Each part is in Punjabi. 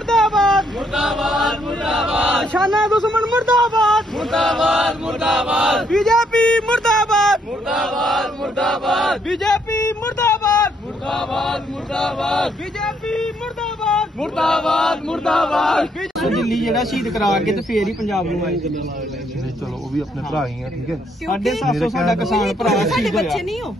मुर्दाबाद। मुर्दाबाद मुर्दाबाद। निशाना दुश्मन मुर्दाबाद। मुर्दाबाद मुर्दाबाद। बीजेपी मुर्दाबाद। मुर्दाबाद मुर्दाबाद। बीजेपी मुर्दाबाद। मुर्दाबाद मुर्दाबाद। बीजेपी मुर्दाबाद। मुर्दाबाद मुर्दाबाद। ਮੁਰਦਾਬਾਦ ਦਿੱਲੀ ਜਿਹੜਾ ਸ਼ਹੀਦ ਕਰਾ ਕੇ ਤੇ ਫੇਰ ਹੀ ਪੰਜਾਬ ਨੂੰ ਆਏ। ਚਲੋ ਉਹ ਵੀ ਆਪਣੇ ਭਰਾ ਹੀ ਆ ਠੀਕ ਹੈ? ਸਾਢੇ ਸੱਤ ਸੌ ਸਾਡਾ ਕਿਸਾਨ ਭਰਾ ਤੁਸੀਂ ਸਾਡੇ ਸ਼ਹੀਦ ਹੋਇਆ। ਬੱਚੇ ਨਹੀਂ ਹੋ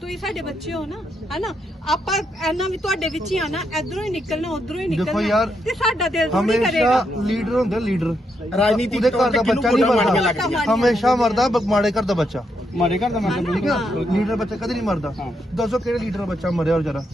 ਤੁਸੀਂ ਸਾਡੇ ਬੱਚੇ ਹੋ ਨਾ ਹੈਨਾ? ਆਪਾਂ ਐਨਾ ਵੀ ਤੁਹਾਡੇ ਵਿੱਚ ਹੀ ਆਣਾ ਇਧਰੋਂ ਹੀ ਨਿਕਲਣਾ ਉਧਰੋਂ ਹੀ ਨਿਕਲਣਾ ਦੇਖੋ ਯਾਰ, ਤੇ ਸਾਡਾ ਦਿਲ ਥੋੜੀ ਹਮੇਸ਼ਾ ਕਰੇਗਾ। ਲੀਡਰ ਹੁੰਦਾ ਲੀਡਰ। ਰਾਜਨੀਤੀ ਉਹਦੇ ਘਰ ਦਾ ਬੱਚਾ ਨਹੀਂ ਮਰਦਾ। ਲੱਗਦੀਆਂ। ਹਮੇਸ਼ਾ ਮਰਦਾ ਮਾੜੇ ਘਰ ਦਾ ਬੱਚਾ। ਮਾਰੇ ਘਰ ਦਾ ਮਤਲਬ ਠੀਕ ਹੈ। ਲੀਡਰ ਬੱਚਾ ਕਦੇ ਨਹੀਂ ਮਰਦਾ। ਦੱਸੋ ਕਿਹੜੇ ਲੀਡਰ ਦਾ ਬੱਚਾ ਮਰਿਆ ਵਿਚਾਰਾ?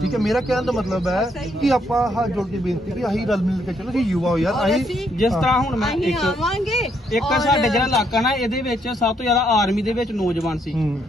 ਠੀਕ ਹੈ ਮੇਰਾ ਕਹਿਣ ਦਾ ਮਤਲਬ ਹੈ ਕਿ ਆਪਾਂ ਹੱਥ ਜੋੜ ਕੇ ਬੇਨਤੀ ਕਿ ਅਸੀਂ ਰਲ ਮਿਲ ਕੇ ਚੱਲੋ ਅਸੀਂ ਯੁਵਾ ਹੋ ਯਾਰ। ਔਰ ਅਸੀਂ ਅਸੀਂ ਜਿਸ ਤਰ੍ਹਾਂ ਹੁਣ ਮੈਂ ਅਸੀਂ ਇੱਕ ਆਵਾਂਗੇ ਇੱਕ ਔਰ ਸਾਡੇ ਜਿਹੜਾ ਇਲਾਕਾ ਨਾ ਇਹਦੇ ਵਿੱਚ ਸਭ ਤੋਂ ਜ਼ਿਆਦਾ ਆਰਮੀ ਦੇ ਵਿੱਚ ਨੌਜਵਾਨ ਸੀ। ਹੂੰ।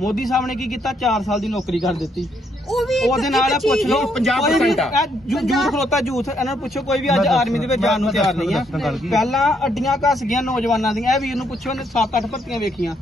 ਮੋਦੀ ਸਾਹਿਬ ਨੇ ਕੀ ਕੀਤਾ? 4 ਸਾਲ ਦੀ ਨੌਕਰੀ ਕਰ ਦਿੱਤੀ। ਉਹ ਵੀ ਇੱਕ- ਉਹਦੇ ਨਾਲ ਇੱਕ ਪੁੱਛ ਚੀਜ਼- ਲਓ 50% ਆ। ਜੂਥ ਖਲੋਤਾ ਜੂਥ ਇਹਨਾਂ ਨੂੰ ਪੁੱਛੋ ਕੋਈ ਵੀ ਅੱਜ ਦੱਸਦਾ, ਆਰਮੀ ਦੇ ਵਿੱਚ ਜਾਣ ਨੂੰ ਮੈਂ ਤਿਆਰ ਨਹੀਂ ਆ। ਦੱਸਦਾ ਗੱਲ ਕੀ ਹੈ। ਪਹਿਲਾਂ ਅੱਡੀਆਂ ਘਸ ਗਈਆਂ ਨੌਜਵਾਨਾਂ ਦੀਆਂ ਇਹ ਵੀਰ ਨੂੰ ਪੁੱਛੋ ਉਹਨੇ 7-8 ਭਰਤੀਆਂ ਵੇਖੀਆਂ।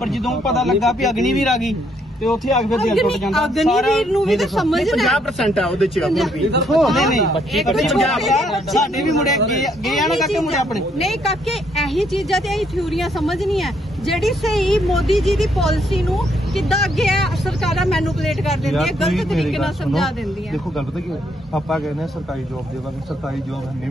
ਪਰ ਜਦੋਂ ਪਤਾ ਲੱਗਾ ਵੀ ਅਗਨੀਵੀਰ ਆ ਗਈ ਤੇ ਉੱਥੇ ਆ ਕੇ ਫਿਰ ਦਿਲ ਟੁੱਟ ਅਗਨੀ ਜਾਂਦਾ। ਅਗਨੀਵੀਰ ਨੂੰ ਵੀ ਤਾਂ ਸਮਝਣਾ 50% ਆ ਉਹਦੇ ਚ ਹੁਣ ਵੀ ਨਹੀਂ ਨਹੀਂ। ਇੱਕ ਬੱਚੇ। ਸਾਡੇ ਵੀ ਮੁੰਡੇ ਗਏ ਗਏ ਆ ਨਾ ਕਾਕੇ ਮੁੰਡੇ ਆਪਣੇ। ਨਹੀਂ ਕਾਕੇ ਇਹੀ ਚੀਜ਼ਾਂ ਤੇ ਇਹੀ ਥਿਊਰੀਆਂ ਸਮਝਣੀਆਂ। ਜਿਹੜੀ ਸਹੀ ਮੋਦੀ ਜੀ ਦੀ ਪਾਲਿਸੀ ਨੂੰ ਕਿੱਦਾਂ ਅੱਗੇ ਸਰਕਾਰਾਂ ਮੈਨੂਪਲੇਟ ਕਰ ਦਿੰਦੀਆਂ ਗਲਤ ਤਰੀਕੇ ਨਾਲ ਸਮਝਾ। ਦਿੰਦੀਆਂ। ਦੇਖੋ ਗੱਲ ਪਤਾ ਕੀ ਹੈ ਆਪਾਂ ਕਹਿੰਦੇ ਆ ਸਰਕਾਰੀ ਜੌਬ ਦੇਵਾਂਗੇ ਸਰਕਾਰੀ ਜੌਬ ਨਹੀਂ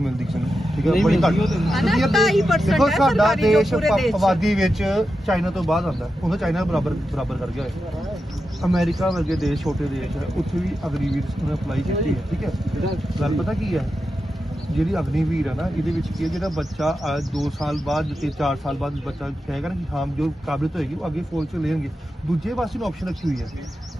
ਮਿਲਦੀ ਕਿਸੇ ਨੂੰ ਠੀਕ ਹੈ? ਬੜੀ ਘੱਟ। ਉਹ ਤਾਂ ਹੈ ਨਾ, ਕਿਉਂਕਿ ਯਾਰ 2.5% ਦੇਖੋ ਹੈ ਸਾਡਾ ਸਰਕਾਰੀ ਦੇਸ਼। ਆਬਾਦੀ ਵਿੱਚ ਚਾਈਨਾ ਤੋਂ ਬਾਅਦ ਆਉਂਦਾ ਉਹਦਾ ਚਾਈਨਾ ਬਰਾਬਰ ਬਰਾਬਰ ਕਰ ਗਿਆ ਹੈ। ਅਮਰੀਕਾ ਵਰਗੇ ਦੇਸ਼ ਛੋਟੇ ਦੇਸ਼ ਹੈ ਉੱਥੇ ਵੀ ਅਗਨੀਵੀਰ ਨੇ ਅਪਲਾਈ ਕੀਤੀ ਹੈ ਠੀਕ ਹੈ? ਗੱਲ ਪਤਾ ਕੀ ਹੈ? ਜਿਹੜੀ ਅਗਨੀਵੀਰ ਹੈ ਨਾ ਇਹਦੇ ਵਿੱਚ ਕੀ ਹੈ ਜਿਹੜਾ ਬੱਚਾ 2 ਸਾਲ ਬਾਅਦ ਤੇ 4 ਸਾਲ ਬਾਅਦ ਬੱਚਾ ਕਹੇਗਾ ਨਾ ਕਿ ਹਾਂ ਜੋ ਕਾਬਲੀਅਤ ਹੋਏਗੀ ਉਹ ਅੱਗੇ ਫੌਜ ਚ ਲੈਣਗੇ ਦੂਜੇ ਪਾਸੇ ਨੂੰ ਆਪਸ਼ਨ ਰੱਖੀ ਹੋਈ ਹੈ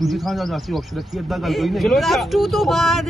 ਦੂਜੀ ਥਾਂ ਜਾ ਅਸੀਂ ਆਪਸ਼ਨ ਰੱਖੀ ਏਦਾਂ ਗੱਲ ਕੋਈ ਨਹੀਂ। ਪਲੱਸ 2 ਤੋਂ ਬਾਅਦ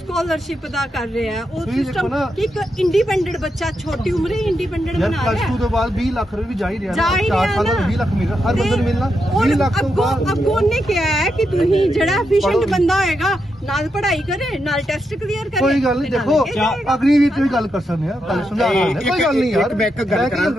ਸਕਾਲਰਸ਼ਿਪ ਦਾ ਕਰ ਰਿਹਾ ਉਹ ਸਿਸਟਮ ਨਾ। ਕਿ ਇੱਕ ਇੰਡੀਪੈਂਡੈਂਟ ਬੱਚਾ ਛੋਟੀ ਉਮਰੇ ਹੀ ਇੰਡੀਪੈਂਡੈਂਟ ਬਣਾ ਪਲੱਸ ਰਿਹਾ। 2 ਤੋਂ ਬਾਅਦ 20 ਲੱਖ ਰੁਪਏ ਵੀ ਜਾ ਹੀ ਰਿਹਾ ਜਾ ਹੀ 4 ਰਿਹਾ ਸਾਲ ਨਾ। ਬਾਅਦ 20 ਲੱਖ ਮਿਲਣਾ ਹਰ ਬੰਦੇ ਨੂੰ ਮਿਲਣਾ। ਉਹ 20 ਲੱਖ ਤੋਂ ਬਾਅਦ। ਅੱਗੋਂ ਉਹਨੇ ਕਿਹਾ ਹੈ ਕਿ ਤੁਸੀਂ ਜਿਹੜਾ ਐਫੀਸ਼ੀਐਂਟ। ਬੰਦਾ ਹੋਏਗਾ ਨਾਲ ਪੜ੍ਹਾਈ ਕਰੇ ਨਾਲ ਟੈਸਟ ਕਲੀਅਰ ਕਰੇ। ਕੋਈ ਗੱਲ ਨਹੀਂ ਦੇਖੋ ਅੱਗੇ ਜਾਏਗਾ। ਅਗਨੀਵੀਰ ਤੇ ਵੀ ਗੱਲ ਕਰ ਸਕਦੇ ਆ ਗੱਲ ਸਮਝਾ ਰਹੇ ਹਾਂ। ਕੋਈ ਗੱਲ ਨਹੀਂ ਯਾਰ ਮੈਂ ਇੱਕ ਗੱਲ ਕਰਾਂ।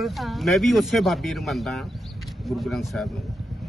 ਮੈਂ ਵੀ ਉਸੇ ਬਾਬੇ ਨੂੰ ਮੰਨਦਾ ਗੁਰੂ ਗ੍ਰੰਥ ਸਾਹਿਬ ਨੂੰ।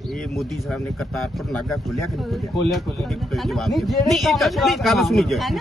ਇਹ ਮੋਦੀ ਸਾਹਿਬ ਨੇ ਕਰਤਾਰਪੁਰ ਨਾਗਾ ਖੋਲਿਆ ਕਿ ਨਹੀਂ ਖੋਲਿਆ ਖੋਲਿਆ ਜਵਾਬ ਨਹੀਂ। ਜਿਹੜੇ ਨਹੀਂ ਇੱਕ ਕਾਗਜ਼- ਨਹੀਂ, ਗੱਲ ਸੁਣੀ ਜਾਏ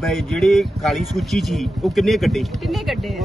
ਬਈ ਜਿਹੜੇ ਕਾਲੀ ਸੂਚੀ ਸੀ ਉਹ ਕਿੰਨੇ ਕੱਢੇ? ਕਿੰਨੇ ਕੱਢੇ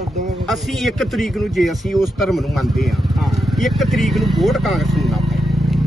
ਅਸੀਂ ਇੱਕ ਤਰੀਕ ਨੂੰ ਜੇ ਅਸੀਂ ਉਸ ਧਰਮ ਨੂੰ ਮੰਨਦੇ ਆ ਹਾਂ। ਇੱਕ ਤਰੀਕ ਨੂੰ ਵੋਟ ਕਾਂਗਰਸ ਨੂੰ ਨਾ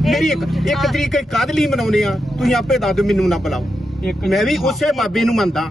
ਮੇਰੀ ਇੱਕ। ਤਰੀਕ ਕਾਹਦੇ ਲਈ ਮਨਾਉਨੇ ਆ ਤੁਸੀਂ ਆਪੇ ਦੱਸ ਦਿਓ ਮੈਨੂੰ ਨਾ ਬੁਲਾਓ। ਮੈਂ ਵੀ ਉਸੇ ਬਾਬੇ ਨੂੰ ਮੰਨਦਾ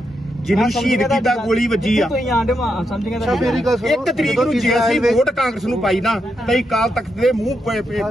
ਜਿਹਨੂੰ ਸ਼ਹੀਦ ਕੀਤਾ ਗੋਲੀ। ਵੱਜੀ ਆ। ਤੁਸੀਂ ਆਂਡੇ ਸਮਝ ਗਏ ਇੱਕ ਤਰੀਕ ਨੂੰ ਜੇ ਅਸੀਂ ਵੋਟ ਕਾਂਗਰਸ ਨੂੰ ਪਾਈ ਨਾ ਤਾਂ ਕਾਲ ਤੱਕ ਦੇ ਮੂੰਹ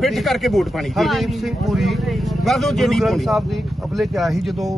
ਪਿੱਠ ਕਰਕੇ ਵੋਟ ਪਾਣੀ। ਹਰਦੀਪ ਸਿੰਘ ਪੁਰੀ ਬਸ ਉਹ ਜਿਹੜੀ ਪਾਉਣੀ। ਸਾਹਿਬ ਦੀ ਅਪਲੇ ਕਿਹਾ ਸੀ ਜਦੋਂ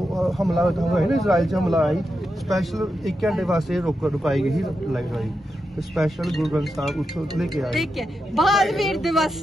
ਹਮਲਾ ਹੋਇਆ ਨਾ ਇਜ਼ਰਾਈਲ 'ਚ ਹਮਲਾ ਆਈ ਸਪੈਸ਼ਲ 1 ਘੰਟੇ ਵਾਸਤੇ ਰੁਕ ਰੁਕਾਈ ਗਈ ਸੀ ਲਾਈਵ ਰਾਈ ਤੇ ਸਪੈਸ਼ਲ ਗੁਰੂ ਗ੍ਰੰਥ ਸਾਹਿਬ ਉੱਥੋਂ ਲੈ ਕੇ ਆਏ। ਠੀਕ ਹੈ। ਬਹਾਦਵੀਰ ਦਿਵਸ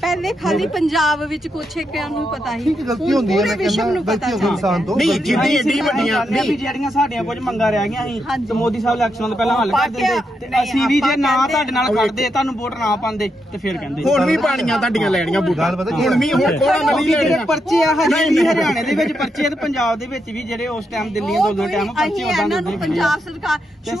ਪਹਿਲੇ ਖਾਲੀ ਪੰਜਾਬ ਵਿੱਚ ਕੁਛ ਇੱਕਿਆਂ ਨੂੰ ਪਤਾ ਸੀ ਠੀਕ ਗਲਤੀ ਹੁੰਦੀ ਹੈ, ਮੈਂ ਕਹਿੰਦਾ, ਗਲਤੀ ਹੁੰਦੀ ਇਨਸਾਨ। ਤੋਂ। ਨਹੀਂ ਅਸੀਂ ਏਡੀ ਵੱਡੀਆਂ ਚਾਹੁੰਦੇ ਹਾਂ ਵੀ ਜਿਹੜੀਆਂ ਸਾਡੀਆਂ ਕੁਝ ਮੰਗਾਂ ਰਹਿ ਗਈਆਂ ਸੀ। ਤੇ ਮੋਦੀ ਸਾਹਿਬ ਇਲੈਕਸ਼ਨ ਤੋਂ ਪਹਿਲਾਂ ਹੱਲ ਕਰ ਦਿੰਦੇ। ਤੇ ਨਹੀਂ, ਅਸੀਂ ਵੀ ਜੇ ਨਾ ਤੁਹਾਡੇ ਨਾਲ ਖੜਦੇ ਤੁਹਾਨੂੰ ਵੋਟ ਨਾ ਪਾਉਂਦੇ ਤੇ ਫਿਰ ਕਹਿੰਦੇ ਹੁਣ ਵੀ ਪਾਣੀਆਂ ਤੁਹਾਡੀਆਂ ਲੈਣੀਆਂ ਕੀ ਹੁਣ ਵੀ ਹੁਣ ਕੋਣਾ ਨਹੀਂ ਜਿਹੜੇ ਲੈਣੀਆਂ ਪਰਚੇ ਆ ਹਰਿਆਣੇ ਦੇ ਵਿੱਚ ਪਰਚੇ ਤੇ ਪੰਜਾਬ ਦੇ ਵਿੱਚ ਵੀ ਜਿਹੜੇ ਉਸ ਟਾਈਮ ਦਿੱਲੀਆਂ ਦੋ ਦੋ ਟਾਈਮ ਪਰਚੇ ਉਦਾਂ ਦੇ ਪੰਜਾਬ ਸਰਕਾਰ ਤੇ ਸ਼ੁਭ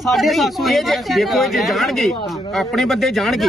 ਸਾਡੇ ਕਰਦੀ- ਸੱਤ ਸੌ ਇਹ ਜੇ ਦੇਖੋ ਜੇ ਜਾਣਗੇ ਆਪਣੇ ਬੰਦੇ ਜਾਣਗੇ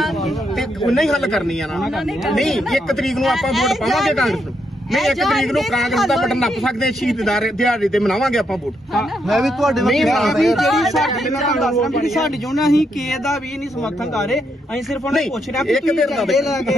ਤੇ ਉਹਨਾਂ ਹੀ ਹੱਲ ਕਰਨੀ ਆ ਨਾ। ਨਹੀਂ ਇੱਕ ਤਰੀਕ ਨੂੰ ਆਪਾਂ ਵੋਟ ਪਾਵਾਂਗੇ ਕਾਂਗਰਸ ਨੂੰ। ਨਹੀਂ ਇੱਕ ਤਰੀਕ ਨੂੰ ਕਾਂਗਰਸ ਦਾ ਬਟਨ ਨੱਪ ਸਕਦੇ ਸ਼ਹੀਦਾਰ ਦਿਹਾੜੇ ਤੇ ਮਨਾਵਾਂਗੇ ਆਪਾਂ ਵੋਟ। ਮੈਂ ਵੀ ਤੁਹਾਡੇ ਨਹੀਂ, ਵਕੀਲ ਮੈਂ ਵੀ ਹਾਂ। ਜਿਹੜੀ ਸਾਡੀ ਤੁਹਾਨੂੰ ਦੱਸਦਾ ਵੀ ਸਾਡੀ ਜੋ ਨਾ ਅਸੀਂ ਕੇ ਦਾ ਵੀ ਨਹੀਂ ਸਮਰਥਨ ਕਰ ਰਹੇ ਅਸੀਂ ਸਿਰਫ ਉਹਨਾਂ ਨੂੰ ਪੁੱਛ ਰਹੇ ਵੀ ਇੱਕ ਤੁਸੀਂ ਦਾ ਝੰਡੇ ਲੈ ਕੇ।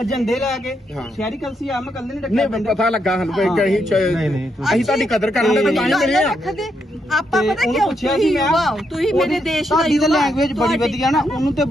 ਏਜੰਡੇ ਲੈ ਕੇ। ਸ਼ਹਿਰੀ ਕਲਸੀ ਆ ਮੈਂ ਕੱਲੇ ਨਹੀਂ ਰੱਖਿਆ ਪਤਾ ਲੱਗਾ ਸਾਨੂੰ ਕਿ ਅਸੀਂ ਅਸੀਂ ਤੁਹਾਡੀ ਕਦਰ ਕਰਨ ਲੱਗੇ ਤਾਂ ਹੀ ਮਿਲੇ ਆ। ਰੱਖਦੇ ਆਪਾਂ ਪਤਾ ਕਿਉਂ? ਪੁੱਛਿਆ ਸੀ ਤੁਸੀਂ ਮੈਂ ਵਾਓ ਤੁਸੀਂ ਮੇਰੇ ਦੇਸ਼ ਦਾ ਤੁਹਾਡੀ ਤਾਂ ਯੁਵਾ, ਲੈਂਗੁਏਜ ਬੜੀ ਵਧੀਆ ਨਾ ਉਹਨੂੰ ਤੇ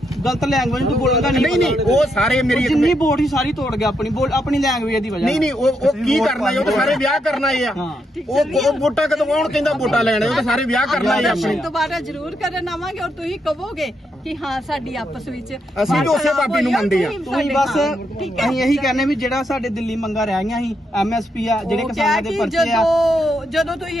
ਗਲਤ ਲੈਂਗੁਏਜ ਨੂੰ ਬੋਲਣ ਦਾ ਨਹੀਂ ਨਹੀਂ ਨਹੀਂ ਉਹ ਸਾਰੇ ਮੇਰੀ ਜਿੰਨੀ ਬੋਰਡ ਸੀ ਸਾਰੀ ਤੋੜ ਗਿਆ ਆਪਣੀ। ਬੋਲ ਆਪਣੀ ਲੈਂਗੁਏਜ ਦੀ ਵਜ੍ਹਾ ਨਹੀਂ ਨਹੀਂ ਉਹ ਉਹ ਕੀ ਕਰਨਾ ਹੈ ਉਹ ਤਾਂ ਸਾਰੇ ਵਿਆਹ ਕਰਨਾ ਹੈ ਆ। ਹਾਂ। ਉਹ ਉਹ ਵੋਟਾਂ ਕਦੋਂ ਆਉਣ ਕਹਿੰਦਾ ਵੋਟਾਂ ਲੈਣੇ ਉਹ ਤਾਂ ਸਾਰੇ ਵਿਆਹ ਕਰਨਾ ਹੈ ਆਪਣੇ। ਦੁਬਾਰਾ ਜ਼ਰੂਰ ਕਰਨ ਆਵਾਂਗੇ ਔਰ ਤੁਸੀਂ ਕਹੋਗੇ ਕਿ ਹਾਂ ਸਾਡੀ ਆਪਸ ਵਿੱਚ ਅਸੀਂ ਵੀ ਉਸੇ ਬਾਬੇ ਨੂੰ ਮੰਨਦੇ ਆ। ਤੁਸੀਂ ਬਸ ਅਸੀਂ ਇਹੀ ਕਹਿੰਦੇ ਵੀ ਜਿਹੜਾ ਸਾਡੇ ਦਿੱਲੀ ਮੰਗਾ ਰਹਿ ਗਈਆਂ ਸੀ ਐਮਐਸਪੀ ਆ ਜਿਹੜੇ ਕਿਸਾਨਾਂ ਦੇ ਪਰਚੇ ਆ। ਜਦੋਂ ਜਦੋਂ ਤੁਸੀਂ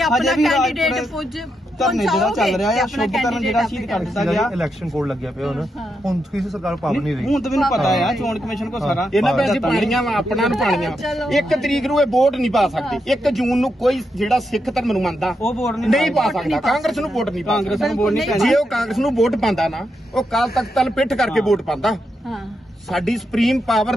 ਆਪਣਾ ਕੈਂਡੀਡੇਟ ਪੁੱਜ ਧਰਨੇ ਜਿਹੜਾ ਚੱਲ ਰਿਹਾ ਆ ਸ਼ੁਭ ਕਰਨ ਜਿਹੜਾ ਸ਼ਹੀਦ ਕਰ ਦਿੱਤਾ ਗਿਆ। ਇਲੈਕਸ਼ਨ ਕੋਡ ਲੱਗਿਆ ਪਿਆ ਹੁਣ। ਹੁਣ ਕਿਸੇ ਸਰਕਾਰ ਪਾਵ ਨਹੀਂ ਰਹੀ। ਹੁਣ ਤਾਂ ਮੈਨੂੰ ਪਤਾ ਆ ਚੋਣ ਕਮਿਸ਼ਨ ਕੋ ਸਾਰਾ ਇਹਨਾਂ ਪੈਸੇ ਪਾਣੀਆਂ ਵਾ ਆਪਣਾ ਨੂੰ ਪਾਣੀਆਂ। ਇੱਕ ਤਰੀਕ ਨੂੰ ਇਹ ਵੋਟ ਨਹੀਂ ਪਾ ਸਕਦੇ। ਇੱਕ ਜੂਨ ਨੂੰ ਕੋਈ ਜਿਹੜਾ ਸਿੱਖ ਧਰਮ ਨੂੰ ਮੰਨਦਾ ਉਹ ਵੋਟ ਨਹੀਂ ਪਾ ਸਕਦਾ। ਕਾਂਗਰਸ ਨੂੰ ਵੋਟ ਨਹੀਂ ਪਾ ਕਾਂਗਰਸ ਸਕਦਾ ਨੂੰ ਵੋਟ ਨਹੀਂ ਪੈਣੀ। ਜੇ ਉਹ ਕਾਂਗਰਸ ਨੂੰ ਵੋਟ ਪਾਉਂਦਾ ਨਾ ਉਹ ਕਾਲ ਤੱਕ ਤਲ ਪਿੱਠ ਕਰਕੇ ਵੋਟ ਪਾਉਂਦਾ। ਹਾਂ। ਸਾਡੀ ਸੁਪਰੀਮ ਪਾਵਰ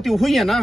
ਤੇ ਉਹੀ ਹੈ ਨਾ।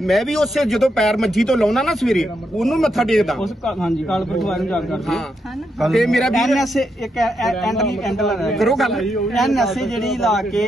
ਮੈਂ ਵੀ ਉਸੇ ਜਦੋਂ ਪੈਰ ਮੱਜੀ ਤੋਂ ਲਾਉਣਾ ਨਾ ਸਵੇਰੇ ਉਹਨੂੰ ਮੱਥਾ ਟੇਕਦਾ। ਉਸ ਕਾ- ਹਾਂਜੀ ਕਾਲ ਪਰਸੋਂ ਨੂੰ ਯਾਦ ਕਰਦੇ ਹਾਂ। ਤੇ ਮੇਰਾ ਵੀਰ ਐਨਐਸਏ ਇੱਕ ਐਂਡਲੀ ਐਂਡਲ ਕਰੋ ਗੱਲ। ਐਨਐਸਏ ਜਿਹੜੀ ਲਾ ਕੇ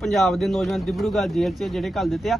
ਪੰਜਾਬ ਦੇ ਨੌਜਵਾਨ ਦਿਬੜੂਗੜ੍ਹ ਜੇਲ੍ਹ 'ਚ ਜਿਹੜੇ ਘੱਲ ਦਿੱਤੇ ਆ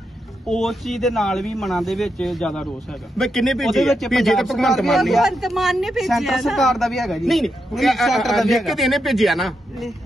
ਉਸ ਚੀਜ਼ ਦੇ ਨਾਲ ਵੀ ਮਨਾਂ ਦੇ ਵਿੱਚ ਜ਼ਿਆਦਾ ਰੋਸ ਹੈਗਾ। ਬਈ ਕਿੰਨੇ ਉਹਦੇ ਭੇਜੇ? ਵਿੱਚ ਭੇਜੇ ਤਾਂ ਪੰਜਾਬ ਭਗਵੰਤ ਮਾਨ ਨੇ। ਭਗਵੰਤ ਮਾਨ ਨੇ ਭੇਜਿਆ ਸੈਂਟਰ ਨਾ। ਸਰਕਾਰ ਦਾ ਵੀ ਹੈਗਾ ਜੀ। ਨਹੀਂ ਨਹੀਂ ਸੈਂਟਰ ਦਾ ਵੀ ਲਿਖ ਕੇ ਹੈਗਾ ਤੇ ਇਹਨੇ ਭੇਜਿਆ ਨਾ।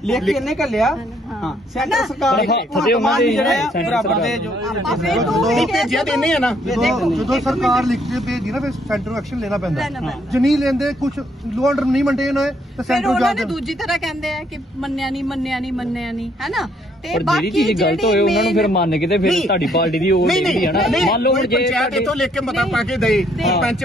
ਲਿਖ ਕੇ ਇਹਨੇ ਘੱਲਿਆ। ਹਾਂ। ਸੈਂਟਰ ਸਰਕਾਰ ਦੇ ਦੇ ਉਹਨਾਂ ਦੇ ਜਿਹੜੇ ਆ ਸੈਂਟਰ ਬਰਾਬਰ ਦੇ ਜੋ ਆਪਾਂ ਫਿਰ ਦੋ ਨਹੀਂ ਭੇਜਿਆ ਤੇ ਇਹਨੇ ਆ ਨਾ। ਜਦੋਂ ਜਦੋਂ ਸਰਕਾਰ ਲਿਖ ਕੇ ਭੇਜਦੀ ਨਾ ਫਿਰ ਸੈਂਟਰ ਨੂੰ ਐਕਸ਼ਨ ਲੈਣਾ ਪੈਂਦਾ। ਲੈਣਾ ਪੈਂਦਾ। ਜੇ ਨਹੀਂ ਲੈਂਦੇ ਕੁਝ ਲੋ ਆਰਡਰ ਨਹੀਂ ਮੇਨਟੇਨ ਹੋਏ ਤਾਂ ਫਿਰ ਸੈਂਟਰ ਉਹਨਾਂ ਨੇ ਜਾ ਦੂਜੀ ਤਰ੍ਹਾਂ ਕਹਿੰਦੇ ਆ ਕਿ ਮੰਨਿਆ ਨਹੀਂ ਮੰਨਿਆ ਨਹੀਂ ਮੰਨਿਆ ਨਹੀਂ ਹੈਨਾ? ਤੇ ਬਾਕੀ ਜਿਹੜੀ ਚੀਜ਼ ਗਲਤ ਹੋਏ ਉਹਨਾਂ ਨੂੰ ਫਿਰ ਮੰਨ ਕੇ ਤੇ ਫਿਰ ਨਹੀਂ। ਤੁਹਾਡੀ ਪਾਰਟੀ ਦੀ ਉਹ ਨਹੀਂ ਦੇਖਦੀ ਹੈ ਨਾ ਨਹੀਂ ਮੰਨ ਲਓ ਹੁਣ ਜੇ ਪੰਚਾਇਤ ਇਥੋਂ ਲਿਖ ਕੇ ਮਤਾ ਪਾ ਕੇ ਦੇ। ਪੰਚ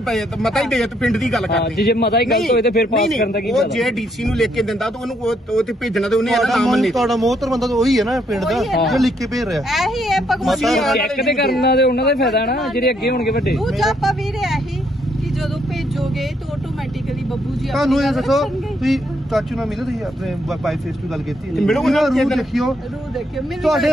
ਪਏ ਤਾਂ ਮਤਾ ਹੀ ਦੇ ਤੇ ਪਿੰਡ ਦੀ ਗੱਲ ਹਾਂ, ਕਰਨੀ ਜੇ ਮਤਾ ਹੀ ਗਲਤ ਨਹੀਂ, ਹੋਏ ਤੇ ਫਿਰ ਪਾਸ ਨਹੀਂ, ਨਹੀਂ, ਕਰਨ ਦਾ ਕੀ ਉਹ? ਜੇ ਡੀਸੀ ਨੂੰ ਲਿਖ ਕੇ ਦਿੰਦਾ ਤਾਂ ਉਹਨੂੰ ਉਹ ਤੇ ਭੇਜਣਾ ਤੇ ਉਹਨੇ ਇਹਦਾ ਨਾਮ ਮੰਨੇ ਤੁਹਾਡਾ ਮੋਹਤਰ ਬੰਦਾ ਤਾਂ ਉਹੀ ਹੈ ਨਾ ਪਿੰਡ ਦਾ। ਜੋ ਲਿਖ ਕੇ ਭੇਜ ਰਿਹਾ ਇਹੀ ਹੈ ਮਾਨ ਚੈੱਕ ਤੇ ਕਰਨਾ ਤੇ ਉਹਨਾਂ ਦਾ ਫਾਇਦਾ ਨਾ ਜਿਹੜੇ ਅੱਗੇ ਹੋਣਗੇ ਵੱਡੇ ਦੂਜਾ ਆਪਾਂ ਵੀਰੇ ਇਹੀ ਕਿ ਜਦੋਂ ਭੇਜੋਗੇ ਤਾਂ ਆਟੋਮੈਟਿਕਲੀ ਬੱਬੂ ਜੀ ਤੁਹਾਨੂੰ ਇਹ ਦੱਸੋ। ਤੁਸੀਂ ਚਾਚੂ ਨਾਲ ਮਿਲੇ ਤੁਸੀਂ ਆਪਣੇ ਬਾਈ ਫੇਸ ਟੂ ਗੱਲ ਕੀਤੀ? ਤੇ ਮਿਲੋ ਉਹਨਾਂ ਨੂੰ ਰੂਹ ਕਿੱਦਾਂ- ਦੇਖਿਓ। ਰੂਹ ਦੇਖਿਓ ਮੈਨੂੰ ਤੁਹਾਡੇ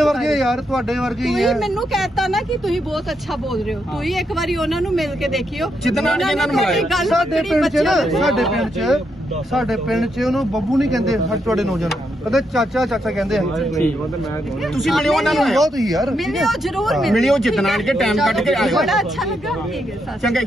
ਵਰਗੇ ਵਾਰੀ- ਯਾਰ ਤੁਹਾਡੇ ਵਰਗੇ ਹੀ ਤੁਸੀਂ ਹੈ। ਮੈਨੂੰ ਕਹਿਤਾ ਨਾ ਕਿ ਤੁਸੀਂ ਬਹੁਤ ਅੱਛਾ ਬੋਲ ਰਹੇ ਹੋ। ਤੁਸੀਂ ਇੱਕ ਵਾਰੀ ਉਹਨਾਂ ਨੂੰ ਮਿਲ ਕੇ ਦੇਖਿਓ। ਆਉਣਗੇ ਇਹਨਾਂ ਨੂੰ। ਗੱਲ ਸਾਡੇ ਪਿੰਡ 'ਚ ਨਾ। ਸਾਡੇ ਪਿੰਡ 'ਚ ਸਾਡੇ ਪਿੰਡ 'ਚ ਉਹਨੂੰ ਬੱਬੂ ਨਹੀਂ ਕਹਿੰਦੇ ਸਾਡੇ ਤੁਹਾਡੇ ਨੌਜਵਾਨ। ਕਹਿੰਦੇ ਚਾਚਾ ਚਾਚਾ ਕਹਿੰਦੇ ਆ। ਤੁਸੀਂ ਮਿਲਿਓ ਉਹਨਾਂ ਨੂੰ ਬਹੁਤ ਹੀ ਯਾਰ? ਮਿਲਿਓ ਜ਼ਰੂਰ। ਮਿਲਿਓ। ਆਣ ਕੇ ਟਾਈਮ ਕੱਢ ਕੇ ਆਇਓ। ਬੜਾ ਅੱਛਾ ਲੱਗਾ। ਠੀਕ ਹੈ ਚੰਗਾ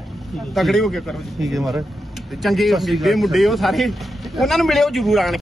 ਤਗੜੇ ਹੋ ਕੇ ਕਰੋ ਜੀ। ਠੀਕ ਹੈ ਮਾਰੇ ਤੇ ਚੰਗੇ ਮੁੰਡੇ ਮੁੰਡੇ ਉਹ ਸਾਰੇ ਉਹਨਾਂ ਨੂੰ ਮਿਲਿਓ ਜ਼ਰੂਰ ਆਣ ਕੇ।